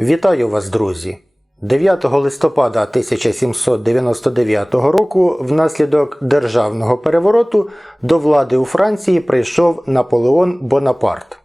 Вітаю вас, друзі! 9 листопада 1799 року внаслідок державного перевороту до влади у Франції прийшов Наполеон Бонапарт.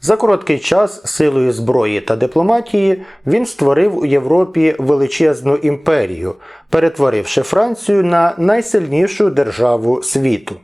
За короткий час силою зброї та дипломатії він створив у Європі величезну імперію, перетворивши Францію на найсильнішу державу світу.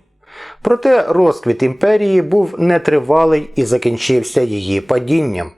Проте розквіт імперії був нетривалий і закінчився її падінням.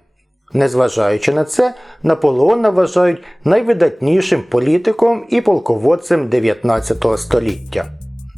Незважаючи на це, Наполеона вважають найвидатнішим політиком і полководцем 19 століття.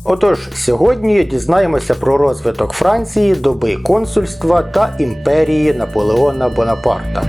Отож, сьогодні дізнаємося про розвиток Франції, доби консульства та імперії Наполеона Бонапарта.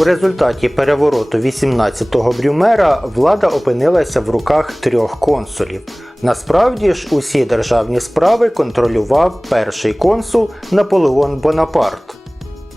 У результаті перевороту 18-го Брюмера влада опинилася в руках трьох консулів. Насправді ж усі державні справи контролював перший консул Наполеон Бонапарт.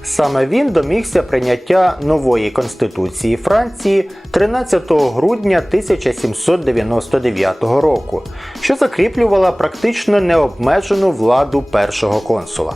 Саме він домігся прийняття нової конституції Франції 13 грудня 1799 року, що закріплювала практично необмежену владу першого консула.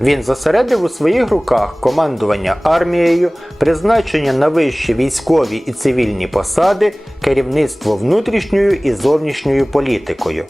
Він зосередив у своїх руках командування армією, призначення на вищі військові і цивільні посади, керівництво внутрішньою і зовнішньою політикою.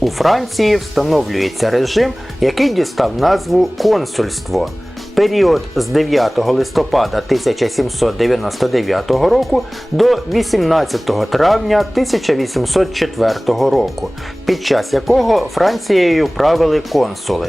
У Франції встановлюється режим, який дістав назву консульство. Період з 9 листопада 1799 року до 18 травня 1804 року, під час якого Францією правили консули.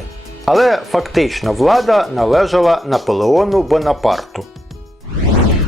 Але фактично влада належала Наполеону Бонапарту.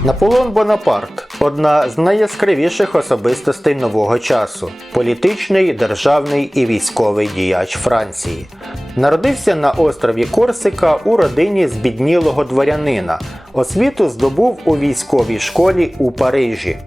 Наполеон Бонапарт одна з найяскравіших особистостей нового часу політичний, державний і військовий діяч Франції. Народився на острові Корсика у родині збіднілого дворянина. Освіту здобув у військовій школі у Парижі.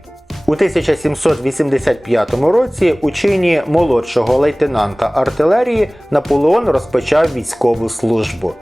У 1785 році у чині молодшого лейтенанта артилерії Наполеон розпочав військову службу.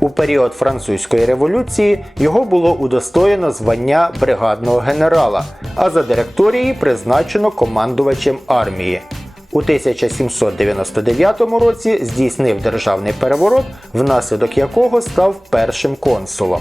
У період французької революції його було удостоєно звання бригадного генерала, а за директорії призначено командувачем армії. У 1799 році здійснив державний переворот, внаслідок якого став першим консулом.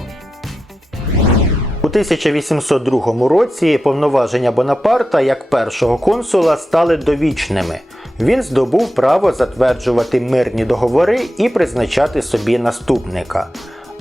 У 1802 році повноваження Бонапарта як першого консула стали довічними. Він здобув право затверджувати мирні договори і призначати собі наступника.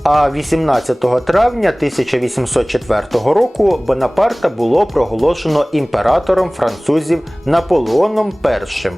А 18 травня 1804 року Бонапарта було проголошено імператором французів Наполеоном І.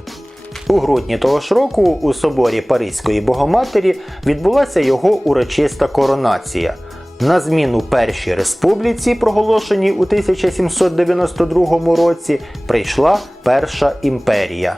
У грудні того ж року у соборі Паризької Богоматері відбулася його урочиста коронація. На зміну Першій республіці, проголошеній у 1792 році, прийшла Перша імперія.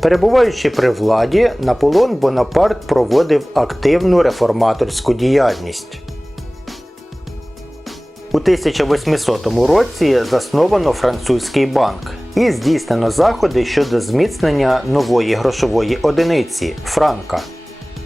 Перебуваючи при владі, Наполеон Бонапарт проводив активну реформаторську діяльність. У 1800 році засновано французький банк і здійснено заходи щодо зміцнення нової грошової одиниці франка.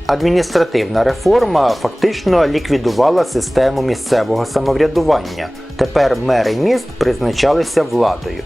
Адміністративна реформа фактично ліквідувала систему місцевого самоврядування. Тепер мери міст призначалися владою.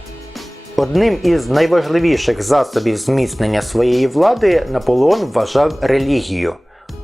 Одним із найважливіших засобів зміцнення своєї влади Наполеон вважав релігію.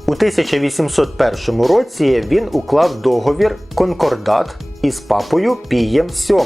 У 1801 році він уклав договір Конкордат із папою Пієм VII,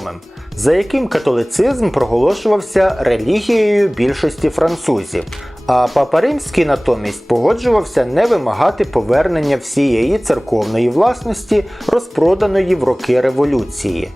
за яким католицизм проголошувався релігією більшості французів, а папа Римський натомість погоджувався не вимагати повернення всієї церковної власності, розпроданої в роки революції.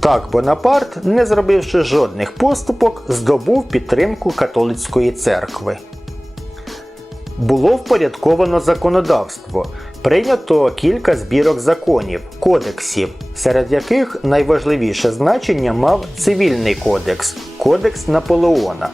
Так Бонапарт, не зробивши жодних поступок, здобув підтримку католицької церкви. Було впорядковано законодавство. Прийнято кілька збірок законів, кодексів, серед яких найважливіше значення мав цивільний кодекс Кодекс Наполеона.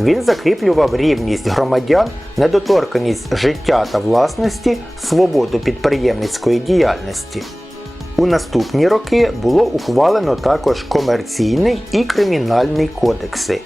Він закріплював рівність громадян, недоторканість життя та власності, свободу підприємницької діяльності. У наступні роки було ухвалено також комерційний і кримінальний кодекси.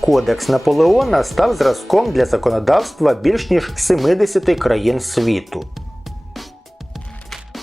Кодекс Наполеона став зразком для законодавства більш ніж 70 країн світу.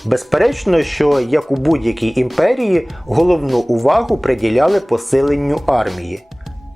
Безперечно, що як у будь-якій імперії головну увагу приділяли посиленню армії.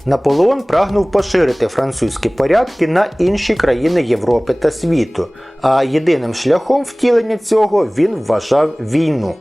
Наполеон прагнув поширити французькі порядки на інші країни Європи та світу, а єдиним шляхом втілення цього він вважав війну.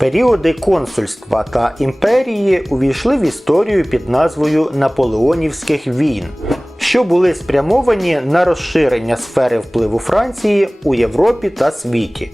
Періоди консульства та імперії увійшли в історію під назвою Наполеонівських війн, що були спрямовані на розширення сфери впливу Франції у Європі та світі.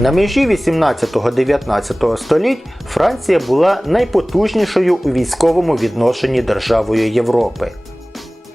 На межі 18-19 століть Франція була найпотужнішою у військовому відношенні державою Європи.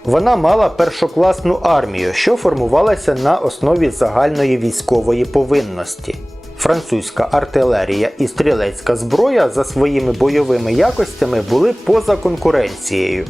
Вона мала першокласну армію, що формувалася на основі загальної військової повинності. Французька артилерія і стрілецька зброя за своїми бойовими якостями були поза конкуренцією.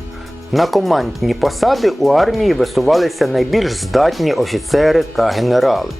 На командні посади у армії висувалися найбільш здатні офіцери та генерали.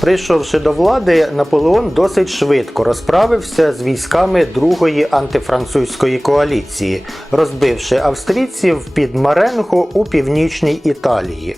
Прийшовши до влади, Наполеон досить швидко розправився з військами Другої антифранцузької коаліції, розбивши австрійців під Маренго у північній Італії.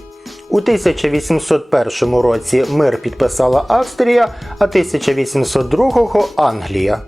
У 1801 році мир підписала Австрія, а 1802 Англія.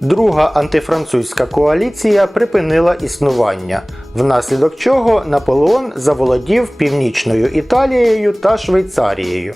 Друга антифранцузька коаліція припинила існування, внаслідок чого Наполеон заволодів північною Італією та Швейцарією.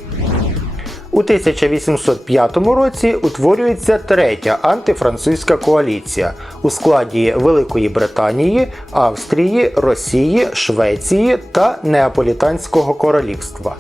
У 1805 році утворюється третя антифранцузька коаліція у складі Великої Британії, Австрії, Росії, Швеції та Неаполітанського королівства.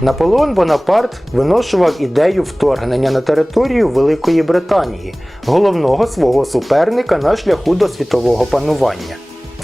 Наполеон Бонапарт виношував ідею вторгнення на територію Великої Британії, головного свого суперника на шляху до світового панування.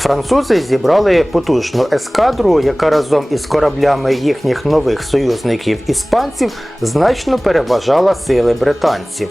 Французи зібрали потужну ескадру, яка разом із кораблями їхніх нових союзників іспанців значно переважала сили британців.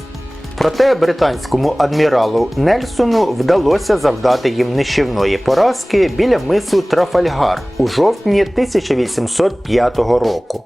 Проте британському адміралу Нельсону вдалося завдати їм нищівної поразки біля мису Трафальгар у жовтні 1805 року.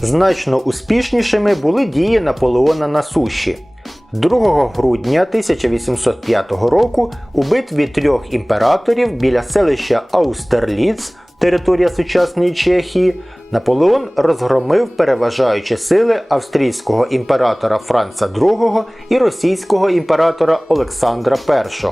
Значно успішнішими були дії Наполеона на суші. 2 грудня 1805 року у битві трьох імператорів біля селища Аустерліц, територія сучасної Чехії, Наполеон розгромив переважаючі сили австрійського імператора Франца II і російського імператора Олександра І.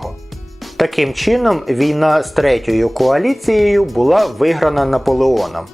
Таким чином, війна з третьою коаліцією була виграна Наполеоном.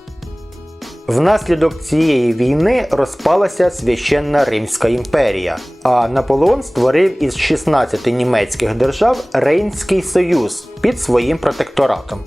Внаслідок цієї війни розпалася священна Римська імперія, а Наполеон створив із 16 німецьких держав Рейнський Союз під своїм протекторатом.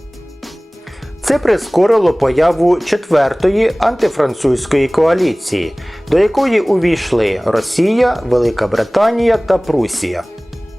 Це прискорило появу четвертої антифранцузької коаліції, до якої увійшли Росія, Велика Британія та Прусія.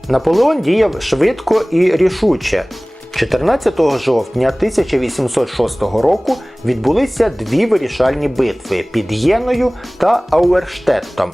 Наполеон діяв швидко і рішуче. 14 жовтня 1806 року відбулися дві вирішальні битви під Єною та Ауерштеттом,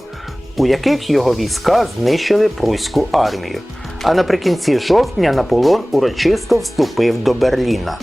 у яких його війська знищили пруську армію. А наприкінці жовтня Наполеон урочисто вступив до Берліна.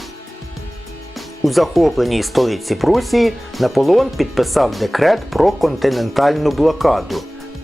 У захопленій столиці Прусії Наполеон підписав декрет про континентальну блокаду,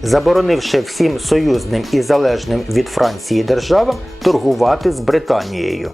заборонивши всім союзним і залежним від Франції державам торгувати з Британією.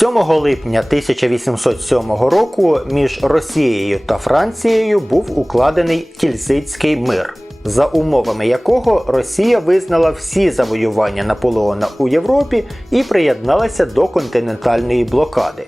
7 липня 1807 року між Росією та Францією був укладений Тільзитський мир, за умовами якого Росія визнала всі завоювання Наполеона у Європі і приєдналася до континентальної блокади.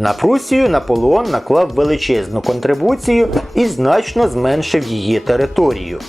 На Прусію Наполеон наклав величезну контрибуцію і значно зменшив її територію.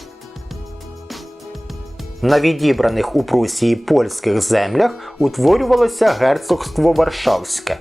На відібраних у Прусії польських землях утворювалося герцогство Варшавське.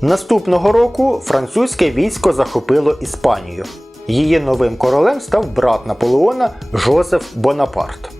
Наступного року французьке військо захопило Іспанію. Її новим королем став брат Наполеона Жозеф Бонапарт.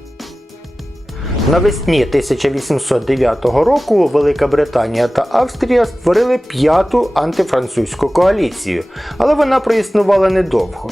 Навесні 1809 року Велика Британія та Австрія створили п'яту антифранцузьку коаліцію, але вона проіснувала недовго.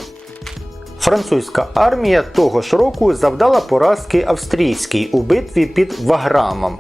Французька армія того ж року завдала поразки австрійській у битві під Ваграмом.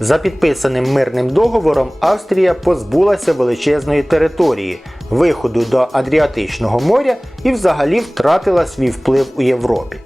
За підписаним мирним договором Австрія позбулася величезної території, виходу до Адріатичного моря і взагалі втратила свій вплив у Європі.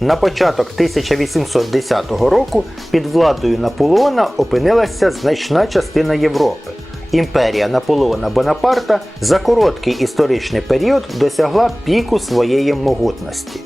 На початок 1810 року під владою Наполеона опинилася значна частина Європи. Імперія Наполеона Бонапарта за короткий історичний період досягла піку своєї могутності.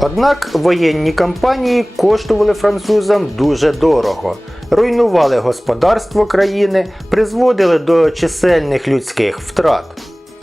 Однак воєнні кампанії коштували французам дуже дорого, руйнували господарство країни, призводили до чисельних людських втрат.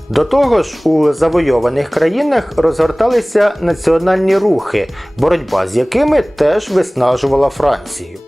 До того ж, у завойованих країнах розгорталися національні рухи, боротьба з якими теж виснажувала Францію.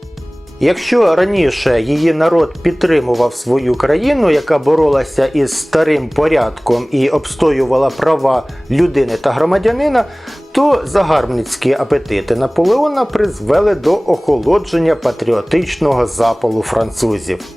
Якщо раніше її народ підтримував свою країну, яка боролася із старим порядком і обстоювала права людини та громадянина, то загарбницькі апетити Наполеона призвели до охолодження патріотичного запалу французів.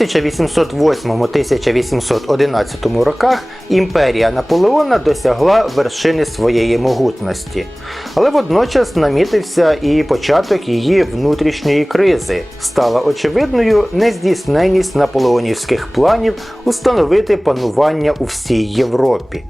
1808-1811 роках імперія Наполеона досягла вершини своєї могутності, але водночас намітився і початок її внутрішньої кризи. Стала очевидною нездійсненість наполеонівських планів установити панування у всій Європі.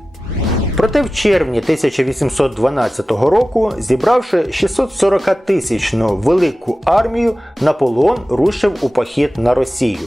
Проте в червні 1812 року, зібравши 640-тисячну велику армію, Наполеон рушив у похід на Росію.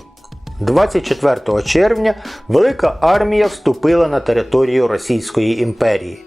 24 червня Велика армія вступила на територію Російської імперії.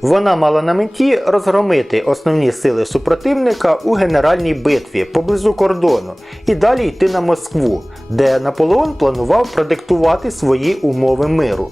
Вона мала на меті розгромити основні сили супротивника у генеральній битві поблизу кордону і далі йти на Москву, де Наполеон планував продиктувати свої умови миру.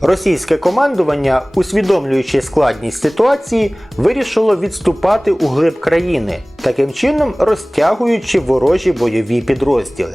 Російське командування, усвідомлюючи складність ситуації, вирішило відступати у глиб країни, таким чином розтягуючи ворожі бойові підрозділи.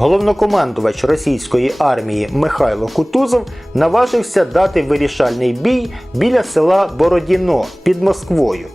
Головнокомандувач російської армії Михайло Кутузов наважився дати вирішальний бій біля села Бородіно під Москвою.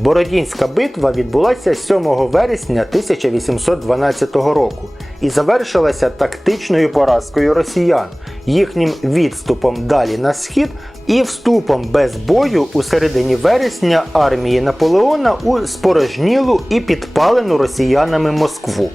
Бородінська битва відбулася 7 вересня 1812 року і завершилася тактичною поразкою росіян, їхнім відступом далі на схід і вступом без бою у середині вересня армії Наполеона у спорожнілу і підпалену росіянами Москву.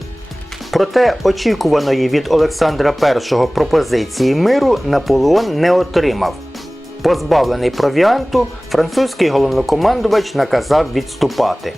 Проте очікуваної від Олександра І пропозиції миру Наполеон не отримав. Позбавлений провіанту, французький головнокомандувач наказав відступати.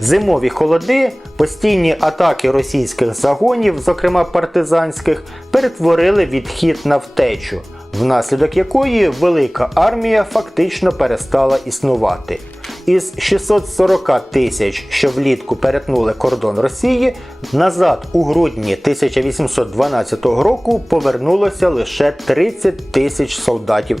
Зимові холоди, постійні атаки російських загонів, зокрема партизанських, перетворили відхід на втечу, внаслідок якої велика армія фактично перестала існувати. Із 640 тисяч, що влітку перетнули кордон Росії, назад у грудні 1812 року повернулося лише 30 тисяч солдатів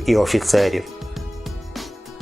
і офіцерів.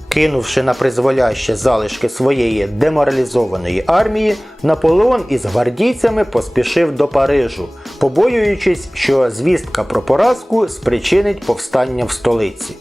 Кинувши на призволяще залишки своєї деморалізованої армії, Наполеон із гвардійцями поспішив до Парижу, побоюючись, що звістка про поразку спричинить повстання в столиці.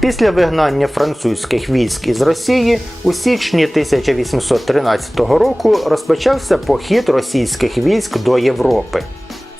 Після вигнання французьких військ із Росії у січні 1813 року розпочався похід російських військ до Європи.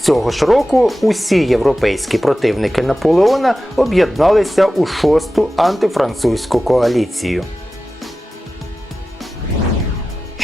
Цього ж року усі європейські противники Наполеона об'єдналися у шосту антифранцузьку коаліцію.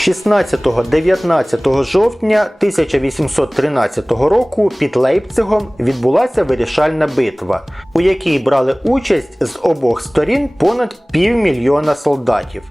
16-19 жовтня 1813 року під Лейпцигом відбулася вирішальна битва, у якій брали участь з обох сторін понад півмільйона солдатів.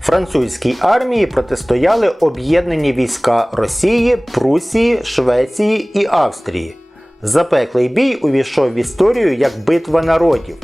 Французькій армії протистояли об'єднані війська Росії, Прусії, Швеції і Австрії. Запеклий бій увійшов в історію як битва народів.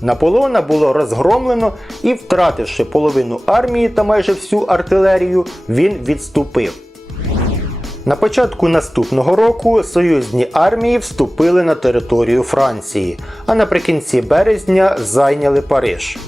Наполеона було розгромлено і, втративши половину армії та майже всю артилерію, він відступив. На початку наступного року союзні армії вступили на територію Франції, а наприкінці березня зайняли Париж.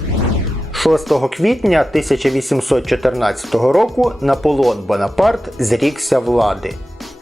6 квітня 1814 року Наполеон Бонапарт зрікся влади.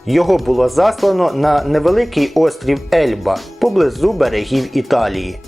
Його було заслано на невеликий острів Ельба поблизу берегів Італії.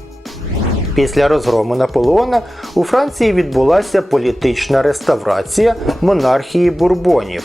Після розгрому Наполеона у Франції відбулася політична реставрація монархії бурбонів.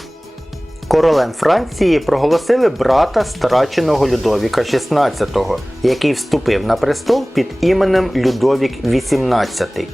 Королем Франції проголосили брата страченого Людовіка XVI, який вступив на престол під іменем Людовік XVIII.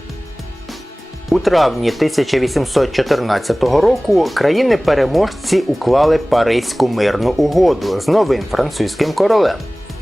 У травні 1814 року країни-переможці уклали Паризьку мирну угоду з новим французьким королем.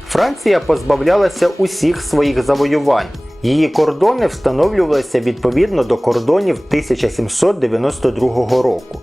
Франція позбавлялася усіх своїх завоювань. Її кордони встановлювалися відповідно до кордонів 1792 року.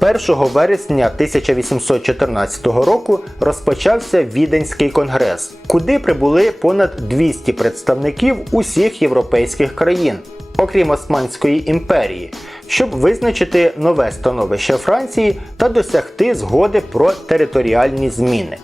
1 вересня 1814 року розпочався Віденський конгрес, куди прибули понад 200 представників усіх європейських країн, окрім Османської імперії, щоб визначити нове становище Франції та досягти згоди про територіальні зміни.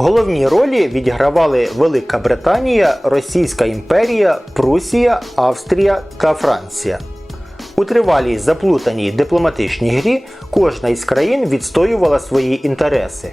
Головні ролі відігравали Велика Британія, Російська імперія, Прусія, Австрія та Франція. У тривалій заплутаній дипломатичній грі кожна із країн відстоювала свої інтереси.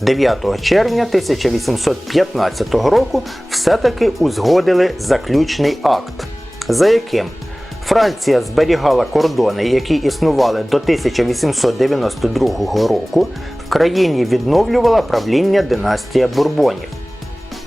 9 червня 1815 року все-таки узгодили заключний акт, за яким Франція зберігала кордони, які існували до 1892 року, в країні відновлювала правління династія Бурбонів.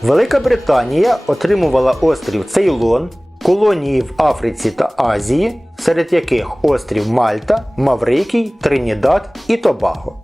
Велика Британія отримувала острів Цейлон, колонії в Африці та Азії, серед яких острів Мальта, Маврикій, Тринідад і Тобаго.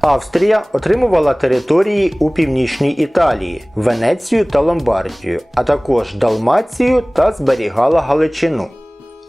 Австрія отримувала території у північній Італії, Венецію та Ломбардію, а також Далмацію та зберігала Галичину.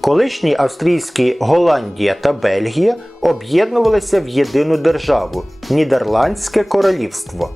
Колишні австрійські Голландія та Бельгія об'єднувалися в єдину державу Нідерландське королівство.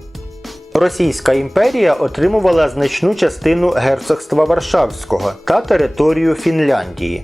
Російська імперія отримувала значну частину герцогства Варшавського та територію Фінляндії.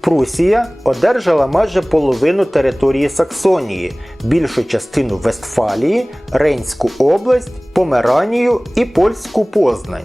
Прусія одержала майже половину території Саксонії, більшу частину Вестфалії, Рейнську область, Померанію і польську Познань.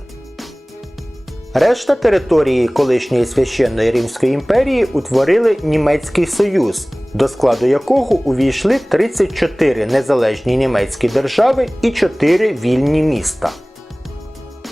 Решта території колишньої священної Римської імперії утворили Німецький Союз, до складу якого увійшли 34 незалежні німецькі держави і 4 вільні міста.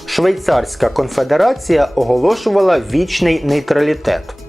Швейцарська конфедерація оголошувала вічний нейтралітет.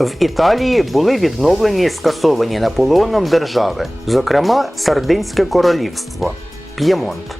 В Італії були відновлені скасовані Наполеоном держави, зокрема Сардинське королівство П'ємонт.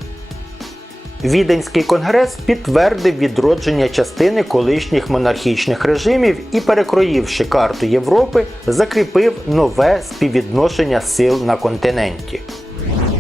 Віденський конгрес підтвердив відродження частини колишніх монархічних режимів і, перекроївши карту Європи, закріпив нове співвідношення сил на континенті.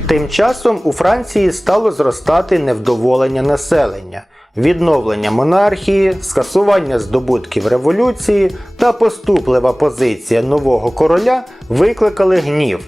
Тим часом у Франції стало зростати невдоволення населення, відновлення монархії, скасування здобутків революції та поступлива позиція нового короля викликали гнів.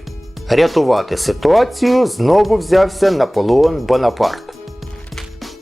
Рятувати ситуацію знову взявся Наполеон Бонапарт.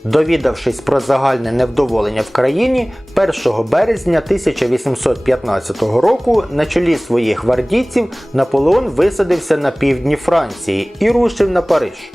Довідавшись про загальне невдоволення в країні, 1 березня 1815 року на чолі своїх гвардійців Наполеон висадився на півдні Франції і рушив на Париж.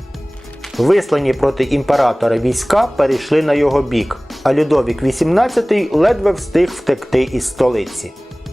Вислані проти імператора війська перейшли на його бік, а Людовік XVIII ледве встиг втекти із столиці.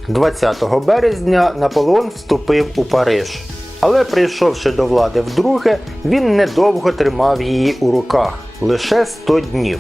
20 березня Наполеон вступив у Париж. Але прийшовши до влади вдруге, він недовго тримав її у руках лише 100 днів.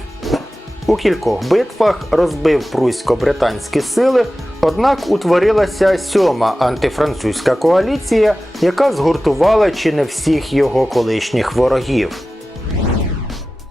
У кількох битвах розбив прусько-британські сили, однак утворилася сьома антифранцузька коаліція, яка згуртувала чи не всіх його колишніх ворогів.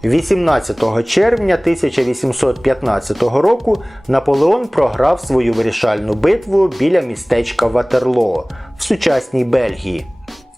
18 червня 1815 року Наполеон програв свою вирішальну битву біля містечка Ватерлоо в сучасній Бельгії.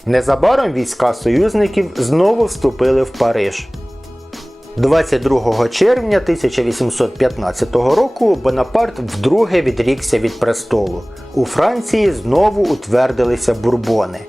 Незабаром війська союзників знову вступили в Париж. 22 червня 1815 року Бонапарт вдруге відрікся від престолу. У Франції знову утвердилися бурбони.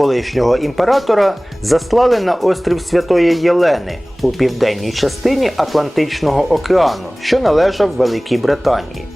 Колишнього імператора заслали на острів Святої Єлени у південній частині Атлантичного океану, що належав Великій Британії.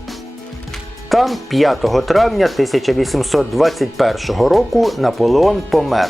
Там 5 травня 1821 року Наполеон помер.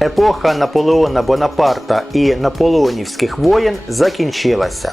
Епоха Наполеона Бонапарта і наполеонівських воєн закінчилася.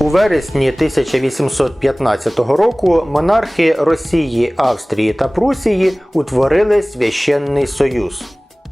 У вересні 1815 року монархи Росії, Австрії та Прусії утворили Священний Союз.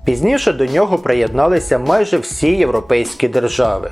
Пізніше до нього приєдналися майже всі європейські держави.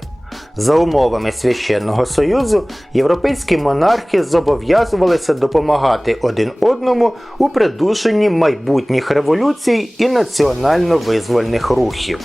За умовами священного союзу європейські монархи зобов'язувалися допомагати один одному у придушенні майбутніх революцій і національно-визвольних рухів.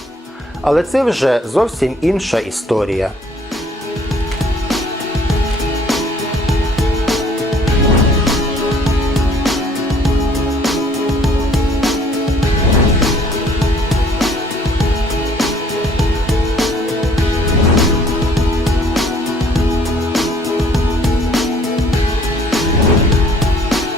Але це вже зовсім інша історія.